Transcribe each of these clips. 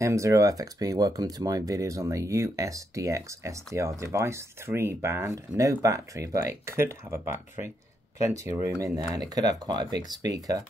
M0FXB, welcome to my videos on the USDX SDR device, 3 band, no battery, but it could have a battery, plenty of room in there, and it could have quite a big speaker.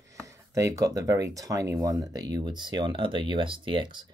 They've got the very tiny one that you would see on other USDX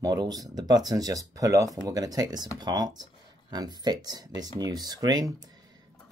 models. The buttons just pull off, and we're going to take this apart and fit this new screen.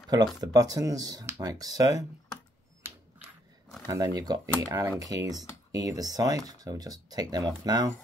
Pull off the buttons, like so, and then you've got the Allen keys either side, so we'll just take them off now.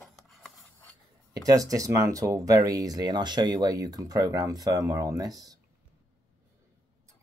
It does dismantle very easily and I'll show you where you can program firmware on this.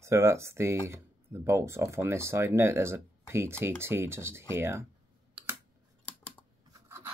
So that's the, the bolts off on this side. Note there's a PTT just here.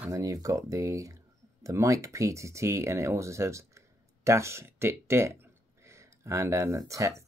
And then you've got the the mic PTT and it also says dash dit dit. And then the,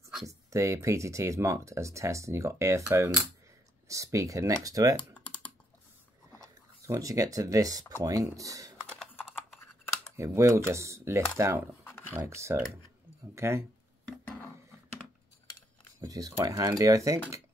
the PTT is marked as test and you've got earphone speaker next to it. So once you get to this point, it will just lift out like so okay? Which is quite handy I think.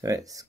So it's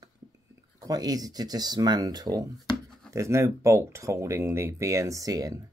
quite easy to dismantle. There's no bolt holding the BNC in.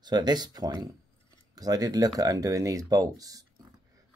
So at this point because I did look at undoing these bolts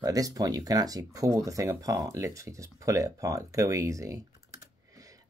but at this point you can actually pull the thing apart literally just pull it apart go easy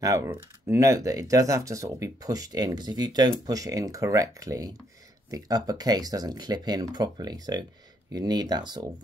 now note that it does have to sort of be pushed in because if you don't push it in correctly the upper case doesn't clip in properly. So you need that sort of,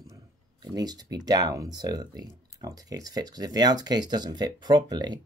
it needs to be down so that the outer case fits. Because if the outer case doesn't fit properly,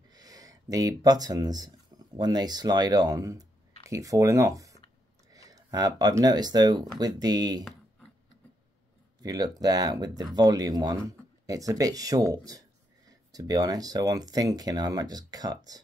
the buttons, when they slide on, keep falling off. Uh, I've noticed though with the, if you look there, with the volume one, it's a bit short, to be honest. So I'm thinking I might just cut,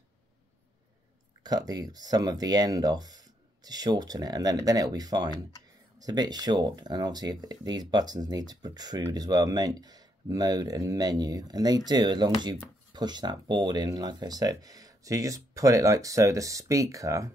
cut the some of the end off to shorten it and then then it'll be fine. It's a bit short and obviously these buttons need to protrude as well Men mode and menu. And they do as long as you push that board in like I said. So you just put it like so. The speaker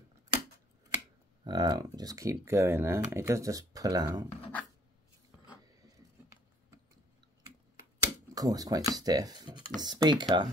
um, just keep going there. It does just pull out of course quite stiff the speaker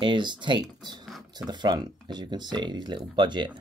is taped to the front as you can see these little budget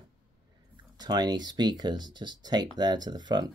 tiny speakers just taped there to the front.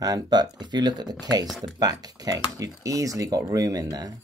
And But if you look at the case, the back case, you've easily got room in there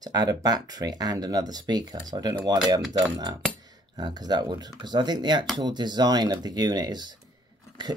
to add a battery and another speaker. So I don't know why they haven't done that. Because uh, that would, because I think the actual design of the unit is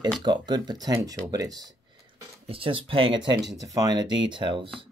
has got good potential, but it's it's just paying attention to finer details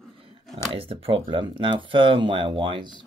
uh, is the problem. Now, firmware wise,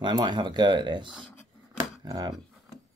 I might have a go at this. Um,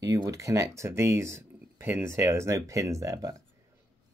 you would connect to these pins here. There's no pins there, but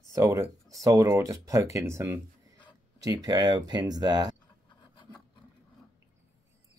solder, solder or just poke in some GPIO pins there.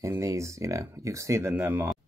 In these, you know, you see them there marked.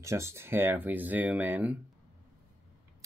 Just here, if we zoom in,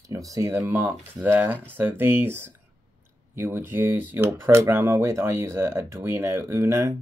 you'll see them marked there. So these you would use your programmer with. I use a Arduino Uno.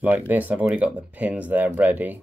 Like this, I've already got the pins there ready.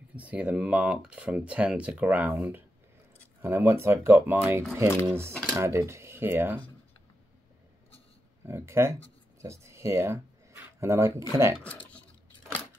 You can see them marked from 10 to ground and then once I've got my pins added here okay just here and then I can connect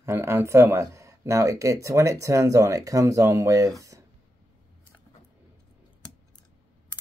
and, and firmware now it gets when it turns on it comes on with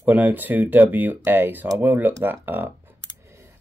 102WA so I will look that up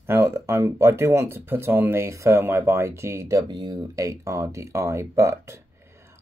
now I'm, I do want to put on the firmware by GW8RDI but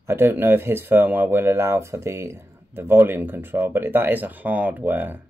I don't know if his firmware will allow for the the volume control, but that is a hardware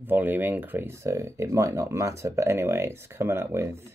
volume increase, so it might not matter. But anyway, it's coming up with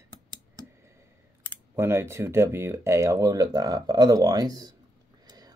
102WA. I will look that up, but otherwise,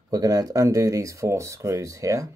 we're going to undo these four screws here.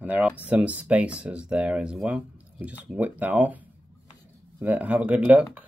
And there are some spacers there as well. We just whip that off. Let, Have a good look.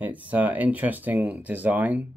It's uh, interesting design.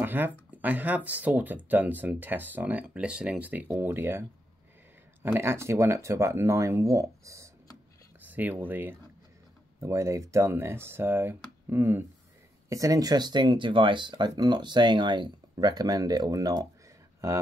I have I have sort of done some tests on it, listening to the audio, and it actually went up to about 9 watts. See all the the way they've done this. So, hmm, it's an interesting device. I'm not saying I recommend it or not,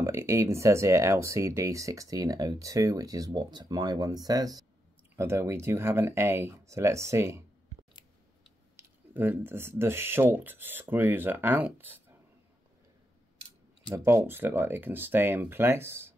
but it even says here LCD 1602, which is what my one says. Although we do have an A, so let's see. The, the, the short screws are out the bolts look like they can stay in place.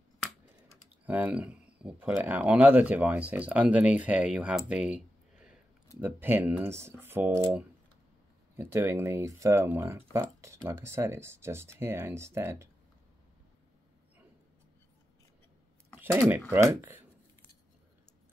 And we'll pull it out. On other devices, underneath here you have the the pins for doing the firmware. But like I said, it's just here instead. Shame it broke.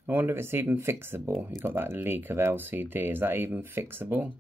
I wonder if it's even fixable. You've got that leak of LCD. Is that even fixable?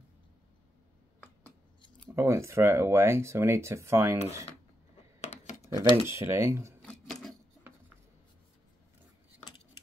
I won't throw it away. So we need to find eventually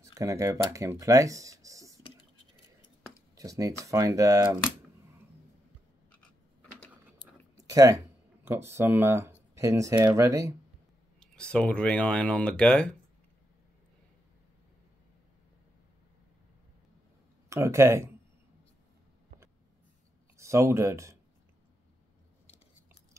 it's going to go back in place. Just need to find um okay got some uh, pins here ready soldering iron on the go Okay. Soldered.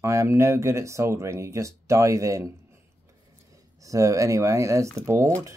I am no good at soldering. You just dive in. So anyway, there's the board.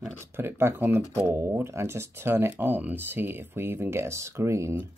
Let's put it back on the board and just turn it on and see if we even get a screen.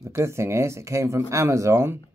The good thing is it came from Amazon.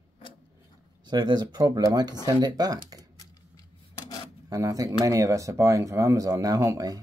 So if there's a problem, I can send it back. And I think many of us are buying from Amazon now, aren't we?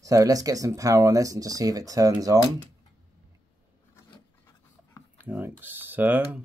So let's get some power on this and just see if it turns on. Like so.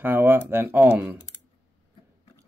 Power, then on.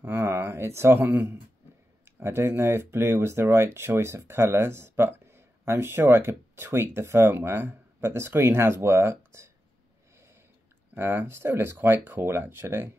Ah, it's on. I don't know if blue was the right choice of colours, but I'm sure I could tweak the firmware. But the screen has worked. Uh, still looks quite cool, actually.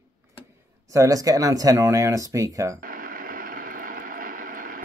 So let's get an antenna on here and a speaker.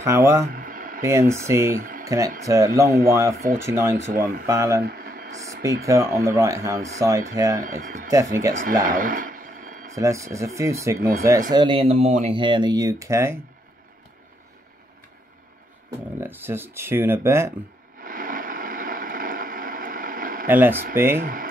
Power, BNC connector, long wire, 49 to 1 balun. Speaker on the right hand side here. It definitely gets loud. So let's, there's a few signals there. It's early in the morning here in the UK. So let's just tune a bit. LSB.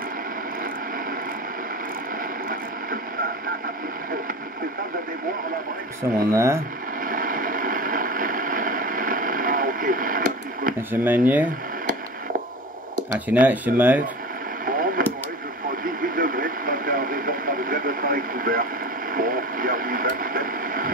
Someone there. There's your menu. Actually, no, it's your mode.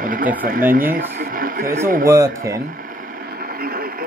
All the different menus. So it's all working.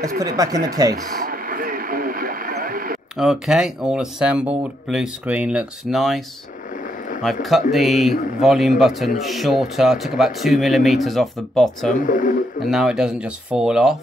Let's put it back in the case. Okay, all assembled. Blue screen looks nice. I've cut the volume button shorter. I took about two millimeters off the bottom and now it doesn't just fall off.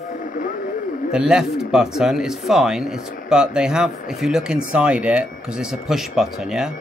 The left button is fine, it's but they have, if you look inside it, because it's a push button, yeah?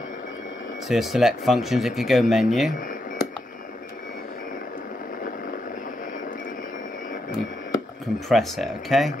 To select functions if you go menu. You compress it, okay?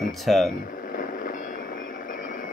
And turn.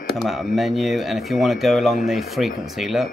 Come out of menu, and if you want to go along the frequency, look.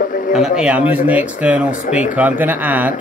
And yeah, I'm using the external speaker. I'm going to add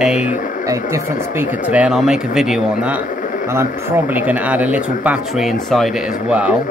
a, a different speaker today and I'll make a video on that. And I'm probably going to add a little battery inside it as well.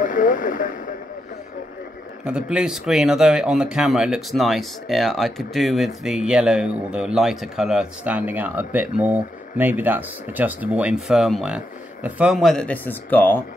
Now the blue screen, although on the camera it looks nice, yeah, I could do with the yellow or the lighter colour standing out a bit more. Maybe that's adjustable in firmware. The firmware that this has got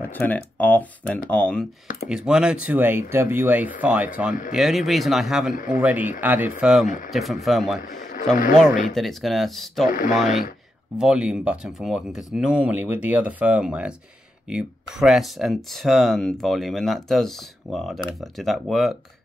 I turn it off then on, is 102A WA5. So I'm, the only reason I haven't already added firm, different firmware, so I'm worried that it's going to stop my volume button from working because normally with the other firmwares you press and turn volume and that does well I don't know if that did that work?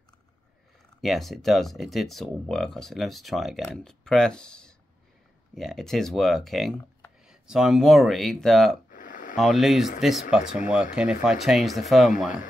Yes it does. It did sort of work. I said let's try again. Press. Yeah it is working. So I'm worried that I'll lose this button working if I change the firmware.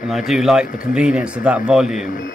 And I do like the convenience of that volume.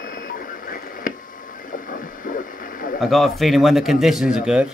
I got a feeling when the conditions are good.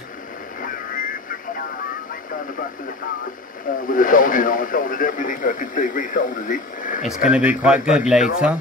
It's going to be quite good later.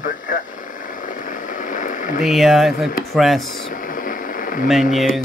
The uh, if I press menu,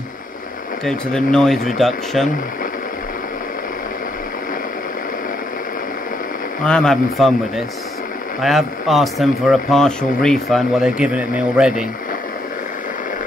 go to the noise reduction. I am having fun with this. I have asked them for a partial refund, well they've given it me already.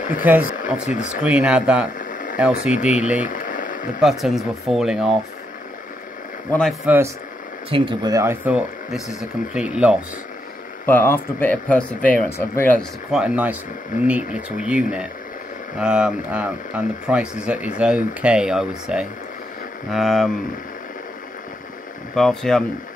Because obviously the screen had that LCD leak. The buttons were falling off. When I first tinkered with it, I thought this is a complete loss. But after a bit of perseverance, I've realised it's quite a nice, neat little unit. Um, um, and the price is, is okay, I would say. Um, but obviously I haven't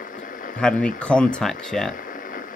had any contacts yet.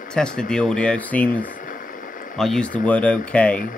Tested the audio, seems I used the word okay.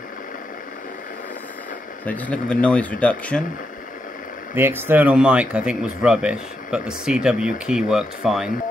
So just looking for noise reduction. The external mic I think was rubbish, but the CW key worked fine.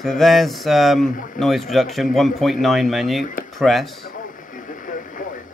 So there's um, noise reduction, 1.9 menu, press,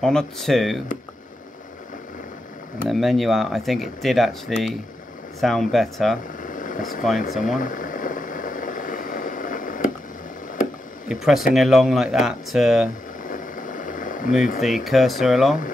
on a 2, and then menu out. I think it did actually sound better. Let's find someone. You're pressing along like that to move the cursor along.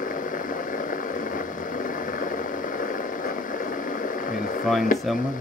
We'll find someone.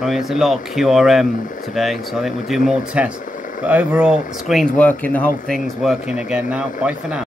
I mean, it's a lot of QRM today, so I think we'll do more tests. But overall, the screen's working, the whole thing's working again now. Bye for now.